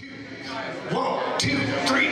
One, two, three.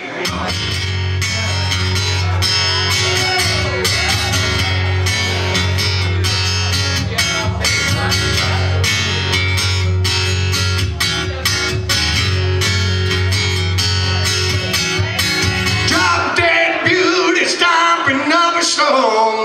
Drop dead beauty, stomping up a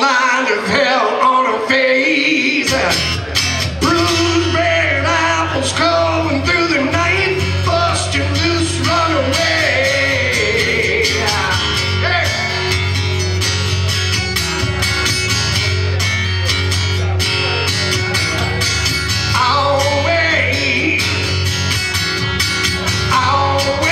line of hell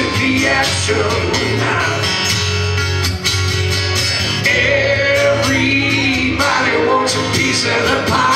of the action. Everybody wants a piece of the pie.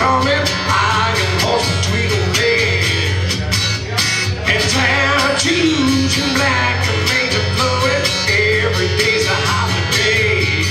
Coming. I can horse between town shoes and black and major. Every day's a holiday.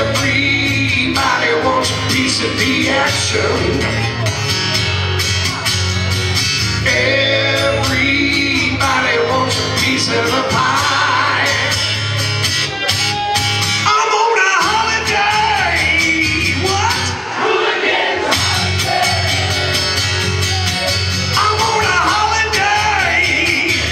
Everybody wants a piece of the action.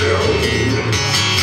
Everybody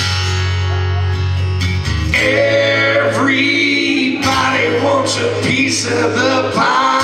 wants a piece of the pie.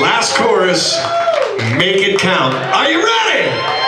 Last chorus, make it count. Are you ready?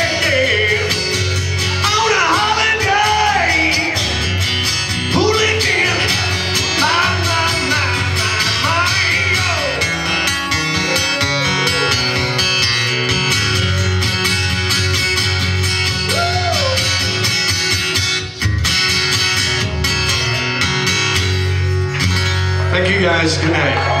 Thank you guys. Good night.